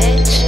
bitch.